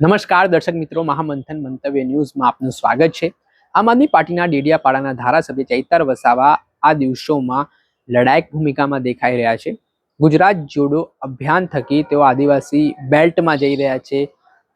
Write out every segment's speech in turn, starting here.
નમસ્કાર, દર્શક મિત્રો. મહામંથન મંતવ્ય ન્યૂઝમાં આપનું સ્વાગત છે. આમ આદમી પાર્ટીના ડેડિયાપાડાના ધારાસભ્ય ચૈતર વસાવા આ દિવસોમાં લડાયક ભૂમિકામાં દેખાઈ રહ્યા છે. ગુજરાત જોડો અભિયાન થકી તેઓ આદિવાસી બેલ્ટમાં જઈ રહ્યા છે.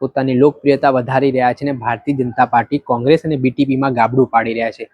પોતાની લોકપ્રિયતા વધારી રહ્યા છે અને ભારતીય જનતા પાર્ટી, કોંગ્રેસ અને બીટીપીમાં ગાબડું પાડી રહ્યા છે.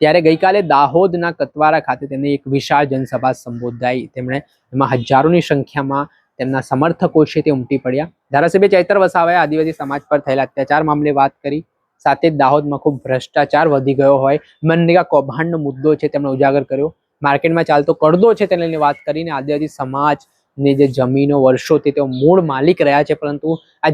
ત્યારે ગઈકાલે દાહોદના કતવારા ખાતે તેમની એક વિશાળ જનસભા સંબોધાઈ. તેમણે એમાં હજારોની સંખ્યામાં તેમના સમર્થકો છે તે ઉમટી પડ્યા. ધારાસભ્ય ચૈતર વસાવાએ આદિવાસી સમાજ પર થયેલા અત્યાચાર મામલે વાત કરી. સાથે જ દાહોદમાં ખૂબ ભ્રષ્ટાચાર વધી ગયો હોય. મનરેગા કૌભાંડનો મુદ્દો છે તેમણે ઉજાગર કર્યો. માર્કેટમાં ચાલતો કડદો છે તેને લઈને વાત કરીને આદિવાસી સમાજની જે જમીનો વર્ષોથી તેઓ મૂળ માલિક રહ્યા છે, પરંતુ આ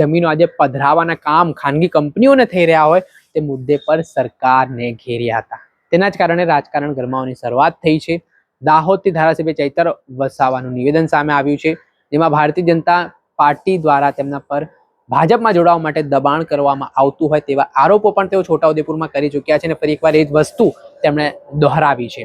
જમીનો આજે પધરાવાના કામ ખાનગી કંપનીઓને થઈ રહ્યા હોય તે મુદ્દે પર સરકારને ઘેર્યા હતા. તેના જ કારણે રાજકારણ ગરમાવાની શરૂઆત થઈ છે. દાહોદથી ધારાસભ્ય ચૈતર વસાવાનું નિવેદન સામે આવ્યું છે. જેમાં ભારતીય જનતા પાર્ટી દ્વારા તેમના પર ભાજપમાં જોડાવા માટે દબાણ કરવામાં આવતું હોય તેવા આરોપો પણ તેઓ છોટાઉદેપુરમાં કરી ચૂક્યા છે અને ફરી એકવાર એ જ વસ્તુ તેમણે દોહરાવી છે.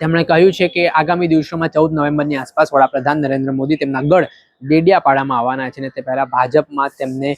તેમણે કહ્યું છે કે આગામી દિવસોમાં ચૌદ નવેમ્બરની આસપાસ વડાપ્રધાન નરેન્દ્ર મોદી તેમના ગઢ ડેડિયાપાડામાં આવવાના છે અને તે પહેલા ભાજપમાં તેમને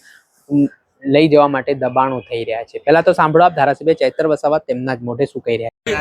લઈ જવા માટે દબાણો થઈ રહ્યા છે. પહેલા તો સાંભળો આપ ધારાસભ્ય ચૈતર વસાવા તેમના જ મોઢે શું કહી રહ્યા છે.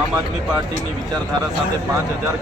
આમ આદમી પાર્ટીની વિચારધારા સાથે પાંચ હજાર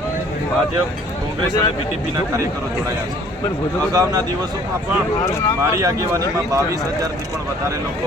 ભાજપ કોંગ્રેસ અને બીટીપીના કાર્યકરો જોડાયા છે. અગાઉના દિવસોમાં પણ મારી આગેવાનીમાં બાવીસ હજારથી પણ વધારે લોકો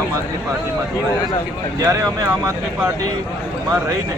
આમ આદમી પાર્ટીમાં જોડાયા છે. ત્યારે અમે આમ આદમી પાર્ટીમાં રહીને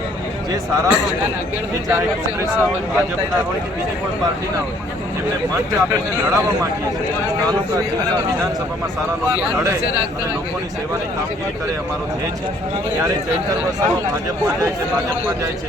જે સારા લોકો ચાહે કોંગ્રેસના હોય, ભાજપના હોય કે બીજી કોઈ પાર્ટીના હોય એમને મંચ આપીને લડાવવા માંગીએ છીએ, તાલુકા જિલ્લા વિધાનસભામાં સારા લોકો લડે અને લોકોની સેવાની કામગીરી કરે અમારો ધ્યેય છે. ત્યારે ચૈતર વસાવા ભાજપમાં જાય છે, ભાજપમાં જાય છે,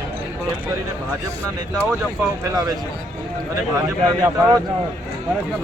એમ કરીને ભાજપના નેતાઓ જ અફવાઓ ફેલાવે છે અને ભાજપના નેતાઓ જ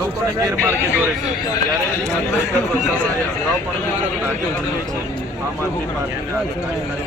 લોકોને ગેરમાર્ગે દોરે છે. ત્યારે ચૈતર વસાવાએ અગાઉ પણ આજે પણ કહે આમ આદમી પાર્ટીના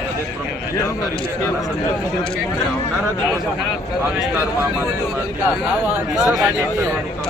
પ્રદેશ પ્રમુખની જવાબદારી છે આવનારા દિવસોમાં વિસ્તારમાં અમારું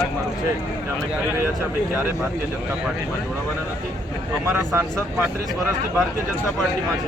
અમારું છે અમે કરી રહ્યા છીએ અમે ક્યારે ભારતીય જનતા પાર્ટીમાં જોડાવાના નથી અમારા સાંસદ પાંત્રીસ વર્ષથી ભારતીય જનતા પાર્ટીમાં છે.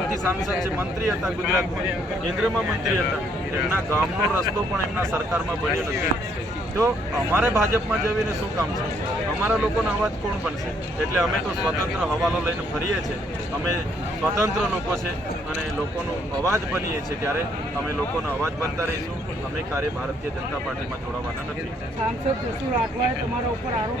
સાંસદ છે મંત્રી હતા ગુજરાતમાં કેન્દ્રમાં મંત્રી હતા એમના ગામનો રસ્તો પણ એમના સરકારમાં બન્યો નથી તો અમારે ભાજપમાં જવીને શું કામ છે? અમારા લોકોનો અવાજ કોણ બનશે? એટલે અમે તો સ્વતંત્ર હવાલો લઈને ફરીએ છીએ. અમે સ્વતંત્ર લોકો છે અને લોકોનો અવાજ બનીએ છીએ ત્યારે અમે લોકોનો અવાજ બનતા રહીશું. અમે કાર્ય ભારતીય જનતા પાર્ટીમાં જોડાવાના નથી. સાંસદ જસુ રાઠવાએ તમારા ઉપર આરોપ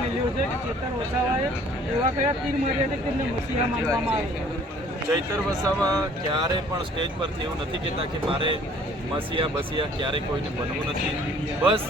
મેળવ્યો છે કે ચેતન ઓછાવાએ એવા કયા તીર માર્યા તેમને મસીહા માનવામાં આવે ચૈતર વસાવા ક્યારે પણ સ્ટેજ પરથી એવું નથી કહેતા કે મારે મસીયા બસિયા ક્યારે કોઈને બનવું નથી. બસ,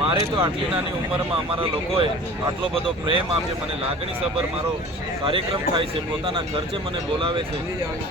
મારે તો આટલી નાની ઉંમરમાં અમારા લોકોએ આટલો બધો પ્રેમ આપ્યો, મને લાગણીસભર મારો કાર્યક્રમ થાય છે, પોતાના ખર્ચે મને બોલાવે છે,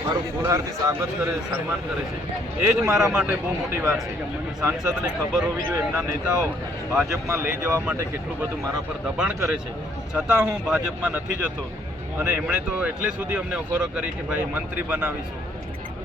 મારું ફુલહારથી સ્વાગત કરે, સન્માન કરે છે. એ જ મારા માટે બહુ મોટી વાત છે. સાંસદને ખબર હોવી જોઈએ, એમના નેતાઓ ભાજપમાં લઈ જવા માટે કેટલું બધું મારા પર દબાણ કરે છે. છતાં હું ભાજપમાં નથી જતો. અને એમણે તો એટલે સુધી અમને ઓફરો કરી કે ભાઈ મંત્રી બનાવીશું.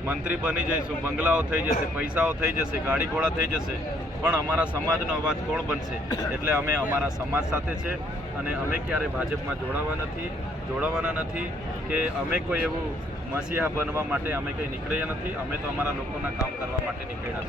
મંત્રી બની જઈશું, બંગલાઓ થઈ જશે, પૈસાઓ થઈ જશે, ગાડી ઘોડા થઈ જશે. પણ અમારા સમાજનો અવાજ કોણ બનશે? એટલે અમે અમારા સમાજ સાથે છે અને અમે ક્યારે ભાજપમાં જોડાવા નથી, જોડાવાના નથી કે અમે કોઈ એવું મસીહા બનવા માટે અમે કંઈ નીકળ્યા નથી. અમે તો અમારા લોકોના કામ કરવા માટે નીકળ્યા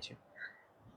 છીએ.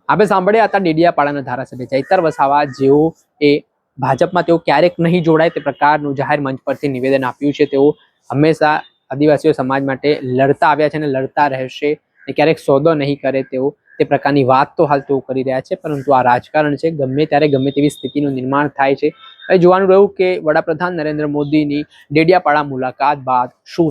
આપણે સાંભળ્યા હતા ડેડિયાપાડાના ધારાસભ્ય ચૈતર વસાવા જેઓ એ ભાજપમાં તેઓ ક્યારેક નહીં જોડાય તે પ્રકારનું જાહેર મંચ પરથી નિવેદન આપ્યું છે. તેઓ હંમેશા આદિવાસીઓ સમાજ માટે લડતા આવ્યા છે અને લડતા રહેશે ને ક્યારેક સોદો નહીં કરે તેઓ તે પ્રકારની વાત તો હાલ તેઓ કરી રહ્યા છે, પરંતુ આ રાજકારણ છે. ગમે ત્યારે ગમે તેવી સ્થિતિનું નિર્માણ થાય છે. હવે જોવાનું રહ્યું કે વડાપ્રધાન નરેન્દ્ર મોદીની ડેડિયાપાડા મુલાકાત બાદ શું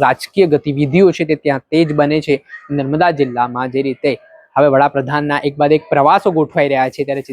રાજકીય ગતિવિધિઓ છે તે ત્યાં તેજ બને છે નર્મદા જિલ્લામાં જે રીતે હવે વડાપ્રધાનના એક બાદ એક પ્રવાસો ગોઠવાઈ રહ્યા છે ત્યારે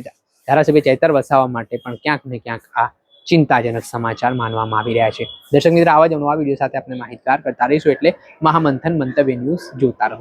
ધારાસભ્ય ચૈતર વસાવા માટે પણ ક્યાંક ને ક્યાંક આ ચિંતાજનક સમાચાર માનવામાં આવી રહ્યા છે. દર્શક મિત્ર, આવા જ નવા વીડિયો સાથે આપણે માહિતગાર કરતા રહીશું એટલે મહામંથન મંતવ્ય ન્યૂઝ જોતા રહો.